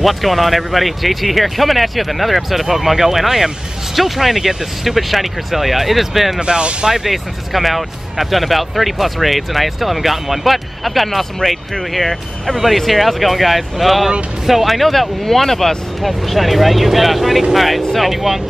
What's going on everybody? JT here, coming at you with another episode of Pokemon Go, and I am still trying to get this stupid shiny Cresselia. It has been about five days since it's come out. I've done about 30 plus raids, and I still haven't gotten one, but I've got an awesome raid crew here. Everybody's here, how's it going guys? Uh, so I know that one of us has the shiny, right? You got Yeah. the shiny? All right, so Anyone?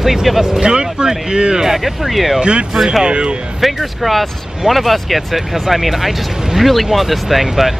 please give us some Good for buddy. you. Yeah, good for you. Good for So, you. Fingers crossed, one of us gets it, because I mean, I just really want this thing, but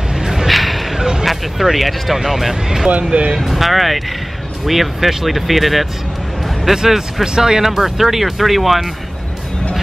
after 30, I just don't know, man. One day. All right, we have officially defeated it. This is Cresselia number 30 or 31.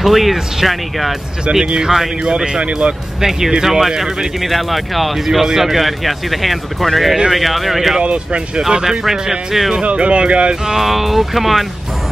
Please, shiny gods, just Sending be you, kind sending you to all me. the shiny luck. Thank you Give so you much. Everybody give me that luck. Oh, Give it feels so energy. good. Yeah, see the hands in the corner here. There we go, there we at all those friendships. Oh, that friendship hands. too. Come on, guys. Oh, come on.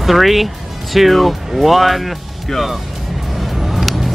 Three, two, one. Go.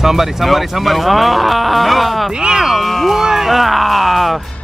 Somebody, somebody, No, somebody, no. somebody. Ah. Damn, what? Ah.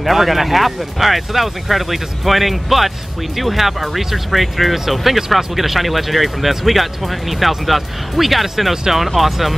It's never gonna happen. All right, so that was incredibly disappointing, but we do have our research breakthrough, so fingers crossed we'll get a shiny legendary from this. We got 20,000 dust. We got a Sinnoh Stone, awesome.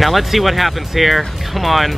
Now let's see what happens here. Come on,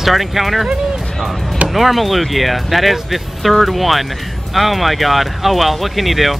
starting counter. Normal Lugia, that is the third one. Oh my god. Oh well, what can you do?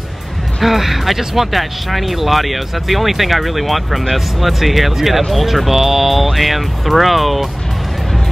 I just want that shiny Latios. That's the only thing I really want from this. Let's see here. Let's You get an? Ultra Ball and throw.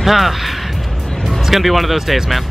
Gonna be one of those days, man.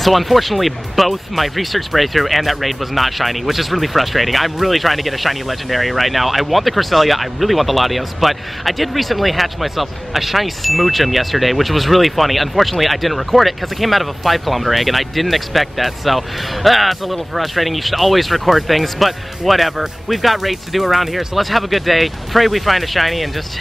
So unfortunately, both my research breakthrough and that raid was not shiny, which is really frustrating. I'm really trying to get a shiny legendary right now. I want the Cresselia, I really want the Latios, but I did recently hatch myself a shiny Smoochum yesterday, which was really funny. Unfortunately, I didn't record it because it came out of a five kilometer egg and I didn't expect that, so ah, it's a little frustrating. You should always record things, but whatever. We've got raids to do around here, so let's have a good day. Pray we find a shiny and just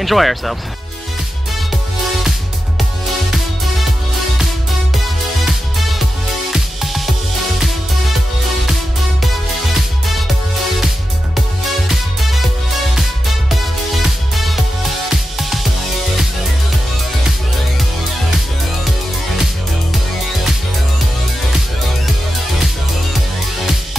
enjoy ourselves.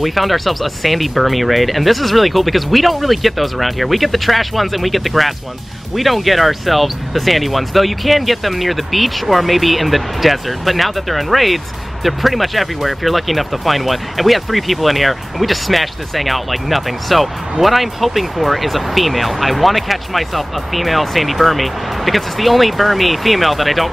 We found ourselves a Sandy Burmy raid, and this is really cool because we don't really get those around here. We get the trash ones and we get the grass ones. We don't get ourselves the sandy ones, though you can get them near the beach or maybe in the desert. But now that they're in raids, they're pretty much everywhere if you're lucky enough to find one. And we have three people in here, and we just smashed this thing out like nothing. So what I'm hoping for is a female. I want to catch myself a female Sandy Burmy because it's the only Burmy female that I don't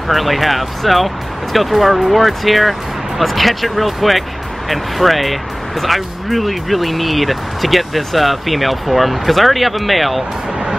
currently have. So let's go through our rewards here. Let's catch it real quick and pray because I really, really need to get this uh, female form because I already have a male.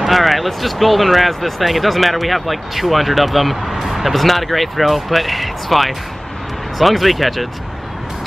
All right, let's just golden razz this thing. It doesn't matter, we have like 200 of them. That was not a great throw, but it's fine. As long as we catch it.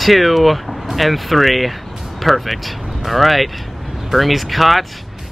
Two and three, perfect. All right, Burmy's caught,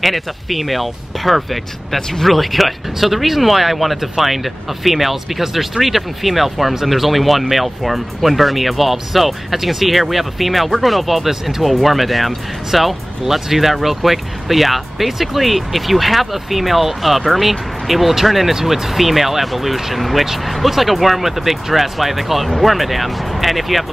and it's a female, perfect. That's really good. So the reason why I wanted to find a female is because there's three different female forms and there's only one male form when Burmy evolves. So as you can see here, we have a female. We're going to evolve this into a Wormadam. So let's do that real quick. But yeah, basically, if you have a female uh, Burmy, it will turn into its female evolution, which looks like a worm with a big dress, why they call it Wormadam. And if you have the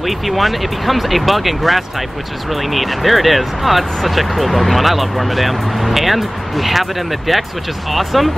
leafy one, it becomes a bug and grass type, which is really neat. And there it is. Oh, it's such a cool Pokemon. I love Wormadam. And we have it in the Dex, which is awesome.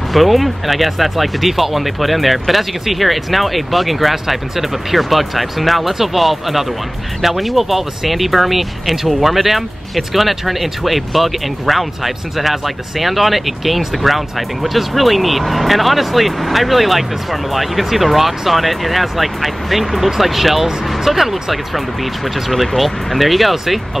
Boom, and I guess that's like the default one they put in there. But as you can see here, it's now a bug and grass type instead of a pure bug type. So now let's evolve another one. Now when you evolve a Sandy Burmy into a Wormadam, it's gonna turn into a bug and ground type. Since it has like the sand on it, it gains the ground typing, which is really neat. And honestly, I really like this form a lot. You can see the rocks on it. It has like, I think it looks like shells. So it kind of looks like it's from the beach, which is really cool. And there you go, see? A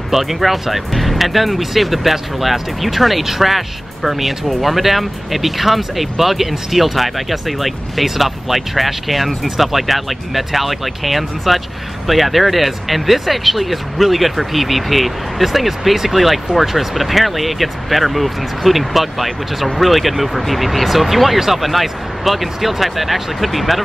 bug and ground type. And then we save the best for last. If you turn a trash Burmy into a Wormadam, it becomes a bug and steel type. I guess they like base it off of like trash cans and stuff like that, like metallic like cans and such. But yeah, there it is. And this actually is really good for PvP. This thing is basically like Forretress, but apparently it gets better moves, including Bug Bite, which is a really good move for PvP. So if you want yourself a nice bug and steel type that actually could be meta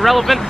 relevant,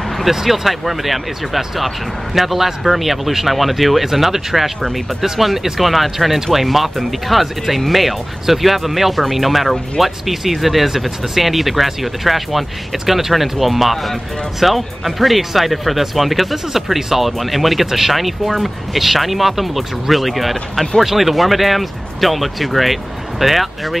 the steel type Wormadam is your best option. Now the last Burmy evolution I want to do is another trash Burmy, but this one is going to turn into a Mothim because it's a male. So if you have a male Burmy, no matter what species it is, if it's the sandy, the grassy, or the trash one, it's going to turn into a Mothim. So I'm pretty excited for this one because this is a pretty solid one. And when it gets a shiny form, its shiny Mothim looks really good. Unfortunately, the Wormadams don't look too great. But yeah, there we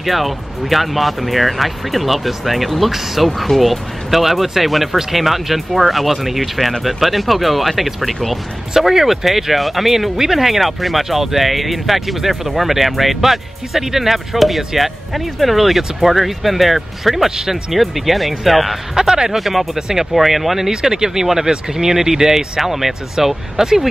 go. We got Mothim here, and I freaking love this thing. It looks so cool. Though I would say when it first came out in Gen 4, I wasn't a huge fan of it, but in Pogo, I think it's pretty cool. So we're here with Pedro. I mean, we've been hanging out pretty much all day. In fact, he was there for the Wormadam raid, but he said he didn't have a Tropius yet, and he's been a really good supporter. He's been there pretty much since near the beginning, so Yeah. I thought I'd hook him up with a Singaporean one, and he's gonna give me one of his Community Day Salamences, so let's see if we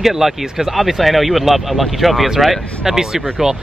get luckies, because obviously I know you would love a Lucky Tropius, Oh, right? yes, That'd be super cool.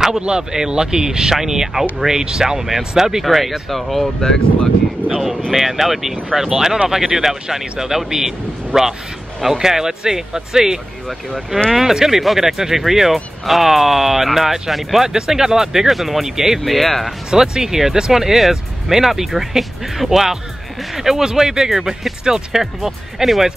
I would love a lucky, shiny, outrage Salamence. That would be Try great. Get the whole Dex lucky. Oh man, that would be incredible. I don't know if I could do that with shinies though. That would be rough. Okay, let's see. Let's see. Lucky, lucky, lucky. Mm, it's gonna be a Pokedex entry for you. Oh, not shiny. But this thing got a lot bigger than the one you gave me. Yeah. So let's see here. This one is, may not be great. wow. It was way bigger, but it's still terrible. Anyways,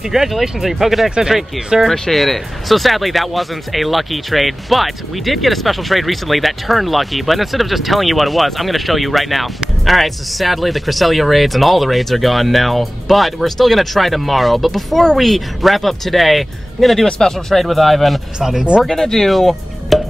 congratulations on your Pokedex entry, Thank you. sir. Appreciate it. So sadly, that wasn't a lucky trade, but we did get a special trade recently that turned lucky, but instead of just telling you what it was, I'm gonna show you right now. All right, so sadly, the Cresselia raids and all the raids are gone now, but we're still gonna try tomorrow. But before we wrap up today, I'm gonna do a special trade with Ivan. Excited. We're gonna do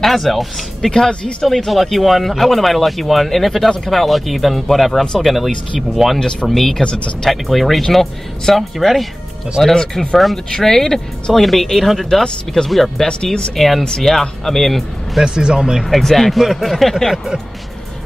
Azelf, because he still needs a lucky one. I wouldn't mind a lucky one, and if it doesn't come out lucky, then whatever. I'm still gonna at least keep one just for me, because it's technically a regional. So, you ready? Let's Let us it. confirm the trade. It's only gonna be 800 dusts because we are besties, and yeah, I mean, Besties only. exactly.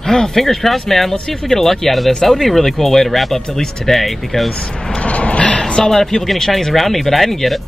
Oh, fingers crossed, man. Let's see if we get a lucky out of this. That would be a really cool way to wrap up at least today because I saw a lot of people getting shinies around me, but I didn't get it.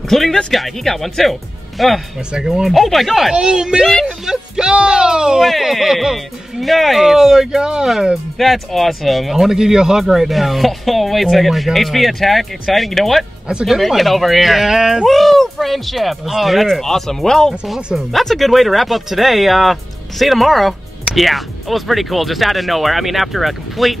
Including this guy. He got one too. Ugh. My second one. Oh my god! Oh, man, What? let's go! Way! Nice! Oh my god! That's awesome. I want to give you a hug right now. Oh, wait a Oh second. my God. HP attack, exciting. You know what? That's a good here, one. Get over here. Yes. Woo! Friendship. oh, do that's it. awesome. Well, That's awesome. that's a good way to wrap up today. Uh, see you tomorrow. Yeah, it was pretty cool, just out of nowhere. I mean, after a complete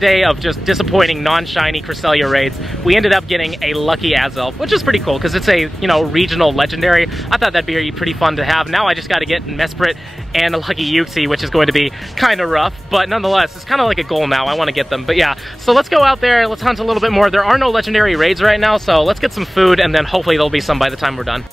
day of just disappointing non-shiny Cresselia raids, we ended up getting a lucky Azelf, which is pretty cool, because it's a, you know, regional legendary. I thought that'd be pretty fun to have. Now I just gotta get Mesprit and a lucky Uxie, which is going to be kind of rough, but nonetheless, it's kind of like a goal now. I want to get them, but yeah. So let's go out there, let's hunt a little bit more. There are no legendary raids right now, so let's get some food, and then hopefully there'll be some by the time we're done.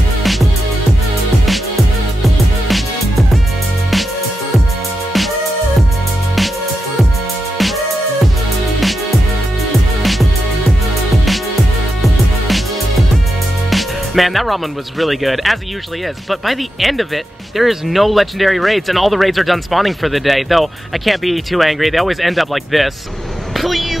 Man, that ramen was really good, as it usually is. But by the end of it, there is no legendary raids, and all the raids are done spawning for the day. Though, I can't be too angry. They always end up like this. Please!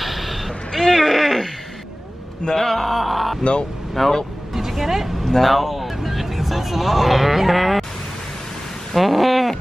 No. No. no. Did you get it? No. No. I think it's so slow. Mm.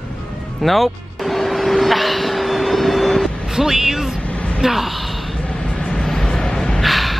Nope. Please.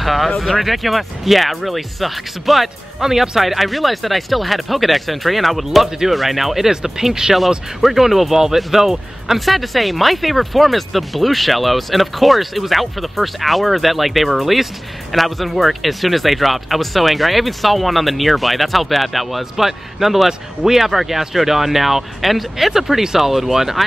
Uh, this is ridiculous. Yeah, it really sucks. But on the upside, I realized that I still had a Pokedex entry and I would love to do it right now. It is the pink Shellos. We're going to evolve it, though I'm sad to say my favorite form is the blue Shellos. And of course, it was out for the first hour that like they were released and I was in work as soon as they dropped. I was so angry. I even saw one on the nearby. That's how bad that was. But nonetheless, we have our Gastrodon now and it's a pretty solid one. I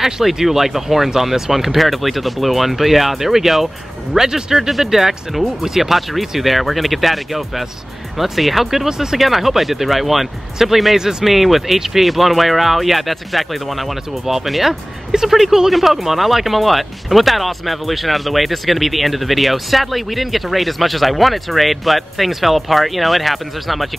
actually do like the horns on this one comparatively to the blue one. But yeah, there we go. Registered to the Dex and ooh, we see a Pachirisu there. We're gonna get that at GoFest. And let's see, how good was this again? I hope I did the right one. Simply amazes me with HP, Blown Away Row. Yeah, that's exactly the one I wanted to evolve. And yeah, he's a pretty cool looking Pokemon. I like him a lot. And with that awesome evolution out of the way, this is gonna be the end of the video. Sadly, we didn't get to raid as much as I wanted to raid, but things fell apart. You know, it happens. There's not much you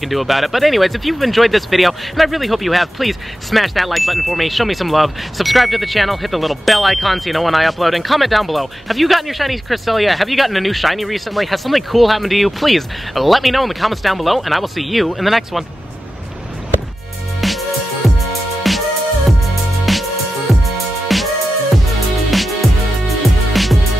can do about it. But anyways, if you've enjoyed this video, and I really hope you have, please smash that like button for me. Show me some love. Subscribe to the channel. Hit the little bell icon so you know when I upload. And comment down below. Have you gotten your shiny Cresselia? Have you gotten a new shiny recently? Has something cool happened to you? Please let me know in the comments down below, and I will see you in the next one.